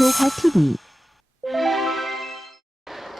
조화TV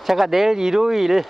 제가 내일 일요일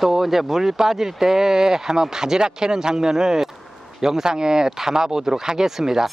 또 이제 물 빠질 때 한번 바지락 캐는 장면을 영상에 담아 보도록 하겠습니다.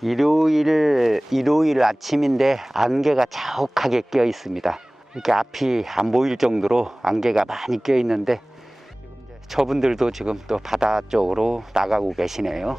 일요일 일요일 아침인데 안개가 자욱하게 껴 있습니다. 이렇게 앞이 안 보일 정도로 안개가 많이 껴 있는데 저분들도 지금 또 바다 쪽으로 나가고 계시네요.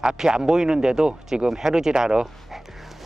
앞이 안 보이는데도 지금 해루질하러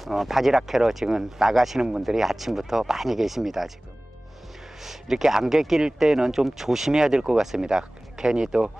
어, 바지락 캐러 지금 나가시는 분들이 아침부터 많이 계십니다. 지금 이렇게 안개 낄 때는 좀 조심해야 될 것 같습니다. 괜히 또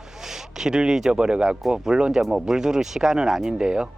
길을 잊어버려 갖고 물론 이제 뭐 물들을 시간은 아닌데요.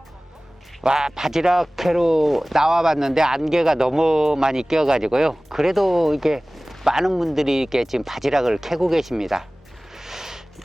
와 바지락 캐러 나와봤는데 안개가 너무 많이 껴가지고요. 그래도 이게 많은 분들이 이렇게 지금 바지락을 캐고 계십니다.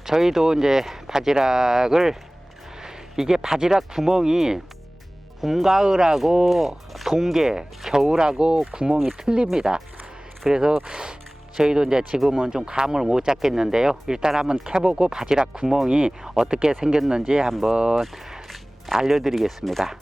저희도 이제 바지락을 이게 바지락 구멍이 봄, 가을하고 동계, 겨울하고 구멍이 틀립니다. 그래서 저희도 이제 지금은 좀 감을 못 잡겠는데요. 일단 한번 캐보고 바지락 구멍이 어떻게 생겼는지 한번 알려드리겠습니다.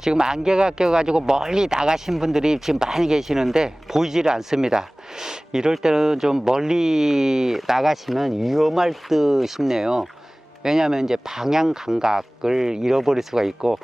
지금 안개가 껴가지고 멀리 나가신 분들이 지금 많이 계시는데 보이지를 않습니다. 이럴 때는 좀 멀리 나가시면 위험할 듯 싶네요. 왜냐하면 이제 방향 감각을 잃어버릴 수가 있고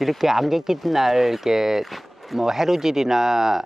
이렇게 안개 낀 날 이렇게 뭐 해루질이나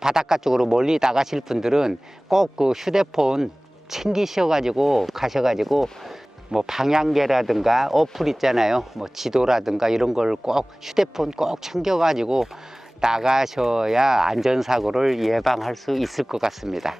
바닷가 쪽으로 멀리 나가실 분들은 꼭 그 휴대폰 챙기셔가지고 가셔가지고 뭐 방향계라든가 어플 있잖아요. 뭐 지도라든가 이런 걸 꼭 휴대폰 꼭 챙겨가지고 나가셔야 안전사고를 예방할 수 있을 것 같습니다.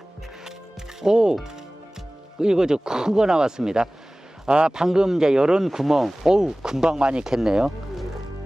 오! 이거 저 큰 거 나왔습니다. 아, 방금 이제 이런 구멍. 어우, 금방 많이 캤네요.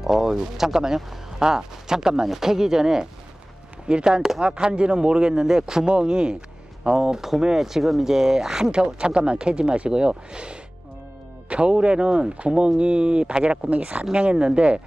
어유 잠깐만요. 아, 잠깐만요. 캐기 전에 일단 정확한지는 모르겠는데 구멍이 어, 봄에 지금 이제 한 겨, 잠깐만 캐지 마시고요. 어, 겨울에는 구멍이 바지락 구멍이 선명했는데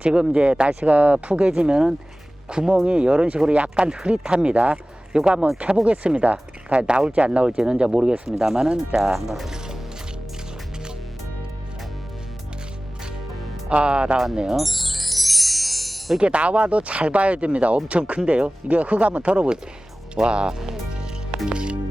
지금 이제 날씨가 푸개지면은 구멍이 이런 식으로 약간 흐릿합니다. 이거 한번 캐보겠습니다. 가- 나올지 안 나올지는 이제 모르겠습니다만은 자 한번. 아 나왔네요. 이렇게 나와도 잘 봐야 됩니다. 엄청 큰데요. 이게 흙 한번 털어보세요. 와. 음.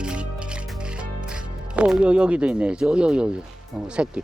어, 여, 여기도 있네. 저, 여, 여, 여. 어, 새끼.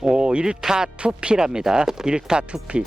오, 일타 투피랍니다. 일타 투피.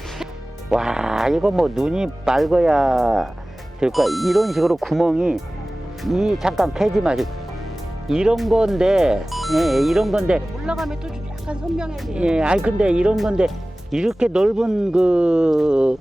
와, 이거 뭐 눈이 맑아야 될까? 이런 식으로 구멍이, 이, 잠깐 캐지 마시고. 이런 건데, 예, 이런 건데, 올라가면 또 약간 선명해져요. 예, 아니 근데 이런 건데 이렇게 넓은 그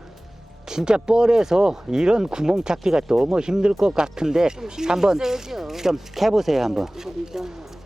진짜 뻘에서 이런 구멍 찾기가 너무 힘들 것 같은데 한번 있어야죠. 좀 캐보세요 한번.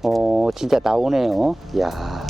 어 진짜 나오네요. 야.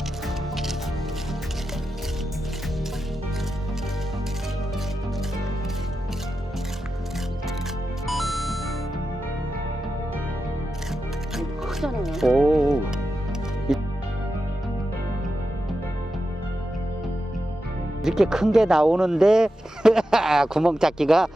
이렇게 큰 게 나오는데 구멍 찾기가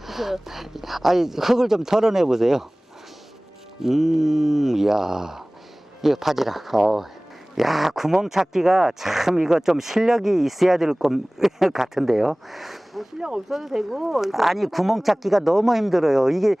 아니 흙을 좀 털어내 보세요. 음, 야, 이거 바지락. 어, 야 구멍 찾기가 참 이거 좀 실력이 있어야 될 것 같은데요. 뭐 실력 없어도 되고. 아니 구멍 찾기가 너무 힘들어요. 이게.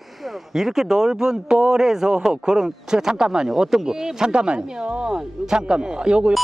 이렇게 넓은 뻘에서 그럼 저 잠깐만요. 어떤 거? 잠깐만요. 잠깐만. 요거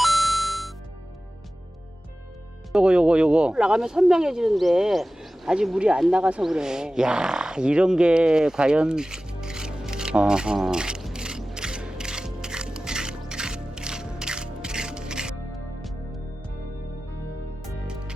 요- 요거 요거 요거. 물 나가면 선명해지는데 아직 물이 안 나가서 그래. 야 이런 게 과연 어허.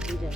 이제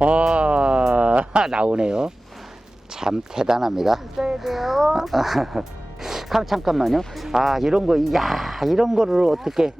아 나오네요. 참 대단합니다. 있어야 돼요. 참 잠깐만요. 아 이런 거, 야 이런 거를 어떻게?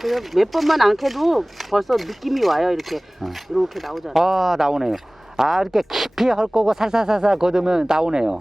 그래서 몇 번만 안 캐도 벌써 느낌이 와요. 이렇게 어. 이렇게 나오잖아. 아 나오네요. 아 이렇게 깊이 할 거고 살살살살 걷으면 나오네요.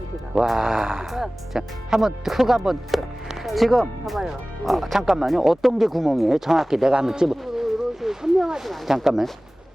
이렇게 나와. 와, 그러니까 자 한번 흙 한번 자, 지금 봐봐요. 아, 잠깐만요. 어떤 게 구멍이에요? 정확히 내가 한번. 이런 식으로 식으로 선명하지 않아. 잠깐만.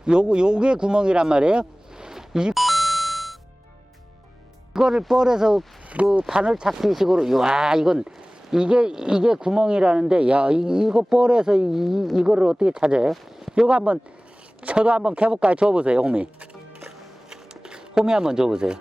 요거 요게 구멍이란 말이에요. 이 이거를 뻘에서 그 바늘 찾기 식으로 와 이건 이게 이게 구멍이라는데 야 이, 이거 뻘에서 이, 이거를 어떻게 찾아요? 요거 한번 저도 한번 캐볼까요? 줘보세요, 호미. 호미 한번 줘보세요.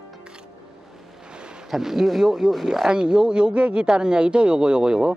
참, 요, 요, 요, 아니, 요, 요게 기다는 이야기죠? 요거, 요거, 요거.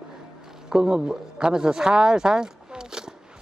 그거 뭐, 가면서 살살,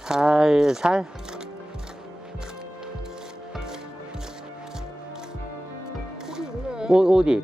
살살. 어, 어디?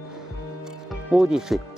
어디 있어요?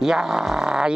이야,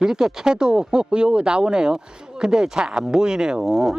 이렇게 캐도 요거 나오네요. 근데 잘 안 보이네요.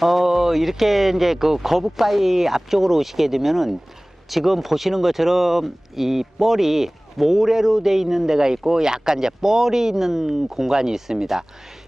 어, 이렇게 이제 그 거북바위 앞쪽으로 오시게 되면은 지금 보시는 것처럼 이 뻘이 모래로 돼 있는 데가 있고 약간 이제 뻘이 있는 공간이 있습니다.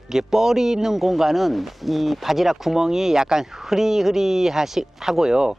이게 뻘이 있는 공간은 이 바지락 구멍이 약간 흐리흐리 하고요.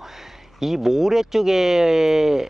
이 모래 쪽에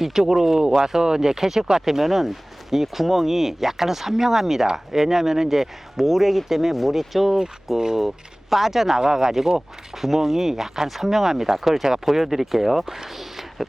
이쪽으로 와서 이제 캐실 것 같으면은 이 구멍이 약간은 선명합니다. 왜냐하면 이제 모래기 때문에 물이 쭉 그 빠져나가 가지고 구멍이 약간 선명합니다. 그걸 제가 보여드릴게요.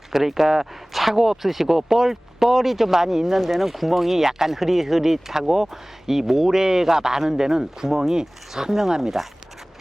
그러니까 차고 없으시고 뻘 뻘이 좀 많이 있는 데는 구멍이 약간 흐릿흐릿하고 이 모래가 많은 데는 구멍이 선명합니다.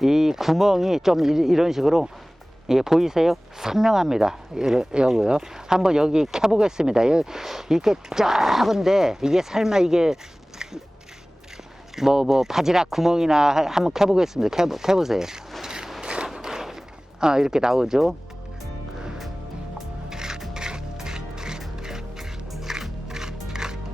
이 구멍이 좀 이- 이런 식으로 이게 보이세요? 선명합니다. 여기요. 한번 여기 켜보겠습니다. 여- 이게 작은데 이게 설마 이게 뭐, 뭐, 바지락 구멍이나 하- 한번 켜보겠습니다. 켜, 켜보세요. 아, 이렇게 나오죠.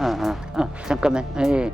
어, 어, 어, 잠깐만. 예.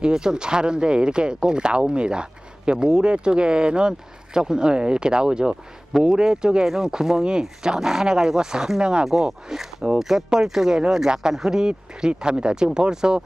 이게 좀 자른데 이렇게 꼭 나옵니다. 모래 쪽에는 조금 어, 이렇게 나오죠. 모래 쪽에는 구멍이 조그만해 가지고 선명하고 어, 깻벌 쪽에는 약간 흐릿흐릿합니다. 지금 벌써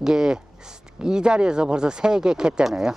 이게 이 자리에서 벌써 세 개 캤잖아요.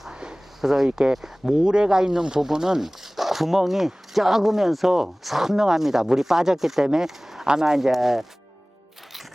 그래서 이렇게 모래가 있는 부분은 구멍이 적으면서 선명합니다. 물이 빠졌기 때문에 아마 이제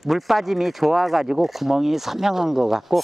물 빠짐이 좋아가지고 구멍이 선명한 것 같고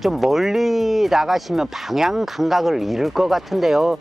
좀 멀리 나가시면 방향 감각을 잃을 것 같은데요.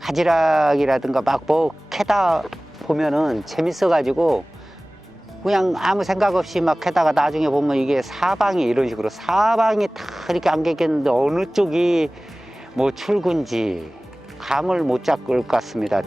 바지락이라든가 막 뭐 캐다 보면은 재밌어 가지고 그냥 아무 생각 없이 막 캐다가 나중에 보면 이게 사방이 이런 식으로 사방이 다 이렇게 안개꼈는데 어느 쪽이 뭐 출근지 감을 못 잡을 것 같습니다.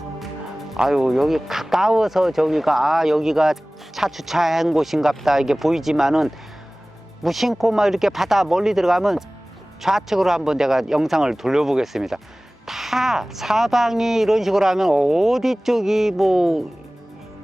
아유 여기 가까워서 저기가 아 여기가 차 주차한 곳인갑다 이게 보이지만은 무심코 막 이렇게 바다 멀리 들어가면 좌측으로 한번 내가 영상을 돌려보겠습니다. 다 사방이 이런 식으로 하면 어디 쪽이 뭐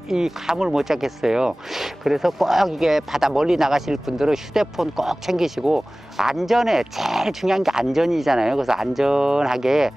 이 감을 못 잡겠어요. 그래서 꼭 이게 바다 멀리 나가실 분들은 휴대폰 꼭 챙기시고 안전에 제일 중요한 게 안전이잖아요. 그래서 안전하게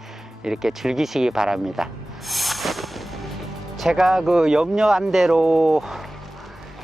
이렇게 즐기시기 바랍니다. 제가 그 염려한 대로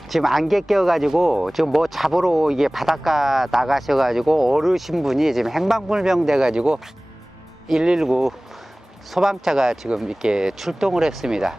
지금 안개 껴가지고 지금 뭐 잡으러 이게 바닷가 나가셔가지고 어르신 분이 지금 행방불명 돼가지고 119 소방차가 지금 이렇게 출동을 했습니다.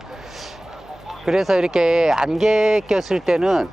그래서 이렇게 안개 꼈을 때는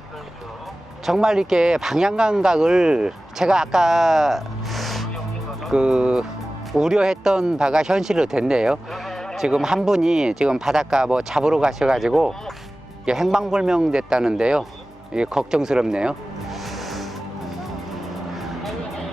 정말 이렇게 방향 감각을 제가 아까 그 우려했던 바가 현실로 됐네요. 지금 한 분이 지금 바닷가 뭐 잡으러 가셔가지고 행방불명 됐다는데요. 이게 걱정스럽네요.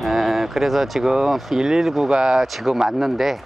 에, 그래서 지금 119가 지금 왔는데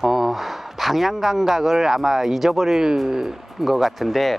어, 방향 감각을 아마 잊어버릴 것 같은데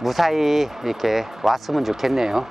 무사히 이렇게 왔으면 좋겠네요.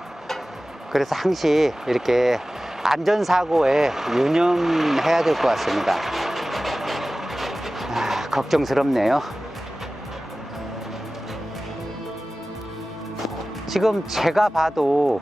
그래서 항시 이렇게 안전사고에 유념해야 될 것 같습니다. 아, 걱정스럽네요. 지금 제가 봐도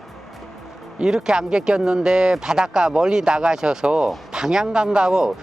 이렇게 안개 꼈는데 바닷가 멀리 나가셔서 방향 감각을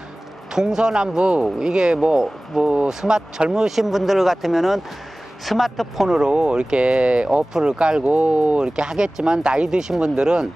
동서남북 이게 뭐, 뭐 스마트 젊으신 분들 같으면은 스마트폰으로 이렇게 어플을 깔고 이렇게 하겠지만 나이 드신 분들은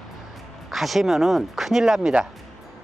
가시면은 큰일 납니다.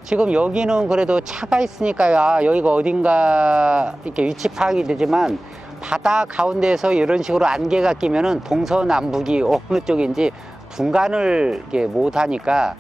지금 여기는 그래도 차가 있으니까 아, 여기가 어딘가 이렇게 위치 파악이 되지만 바다 가운데에서 이런 식으로 안개가 끼면은 동서남북이 어느 쪽인지 분간을 이게 못 하니까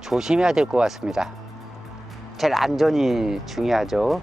조심해야 될 것 같습니다. 제일 안전이 중요하죠.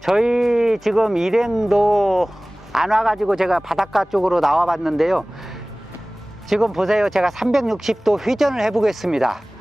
저희 지금 일행도 안 와가지고 제가 바닷가 쪽으로 나와 봤는데요. 지금 보세요. 제가 360도 회전을 해보겠습니다.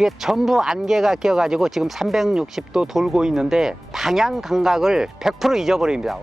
이게 전부 안개가 껴가지고 지금 360도 돌고 있는데 방향 감각을 100% 잊어버립니다.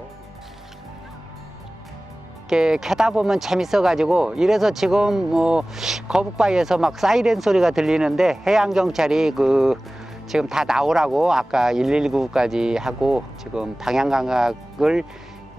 이렇게 캐다 보면 재밌어가지고 이래서 지금 뭐 거북바위에서 막 사이렌 소리가 들리는데 해양경찰이 그 지금 다 나오라고 아까 119까지 하고 지금 방향 감각을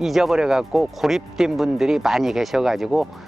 잊어버려 갖고 고립된 분들이 많이 계셔가지고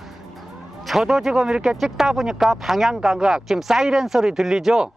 저도 지금 이렇게 찍다 보니까 방향 감각 지금 사이렌 소리 들리죠?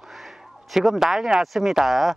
지금 난리 났습니다.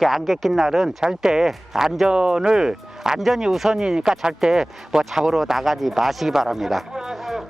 안개 낀 날은 절대 안전을 안전이 우선이니까 절대 뭐 잡으러 나가지 마시기 바랍니다.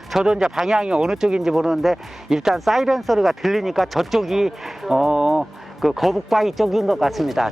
저도 이제 방향이 어느 쪽인지 모르는데 일단 사이렌 소리가 들리니까 저쪽이 어 그 거북바위 쪽인 것 같습니다.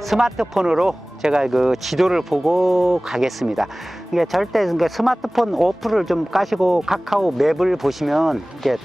스마트폰으로 제가 그 지도를 보고 가겠습니다. 이게 절대 그러니까 스마트폰 어플을 좀 까시고 카카오 맵을 보시면 이게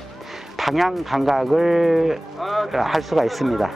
방향 감각을 할 수가 있습니다.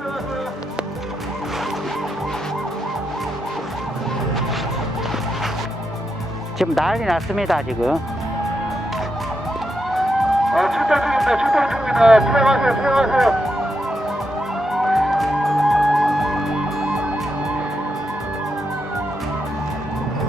지금 난리 났습니다, 지금. 아, 출발 중입니다. 출발 중입니다. 들어가세요. 들어가세요.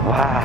와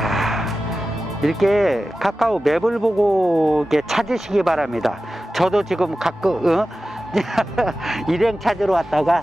이렇게 카카오 맵을 보고 찾으시기 바랍니다. 저도 지금 가끔 어? 일행 찾으러 왔다가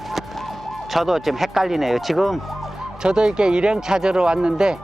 저도 지금 헷갈리네요. 지금 저도 이렇게 일행 찾으러 왔는데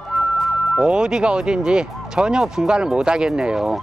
어디가 어딘지 전혀 분간을 못 하겠네요.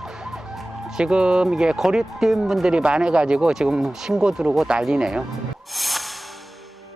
지금 이게 고립된 분들이 많아 가지고 지금 신고 들어오고 난리네요.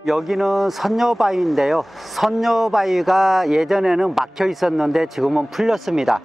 여기는 선녀바위인데요. 선녀바위가 예전에는 막혀 있었는데 지금은 풀렸습니다.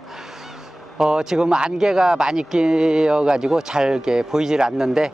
어, 지금 안개가 많이 끼어 가지고 잘 이렇게 보이질 않는데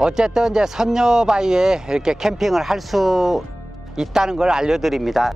어쨌든 이제 선녀바위에 이렇게 캠핑을 할 수 있다는 걸 알려드립니다.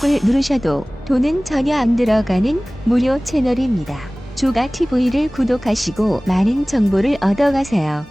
구독을 누르셔도 돈은 전혀 안 들어가는 무료 채널입니다. 조가 TV를 구독하시고 많은 정보를 얻어가세요.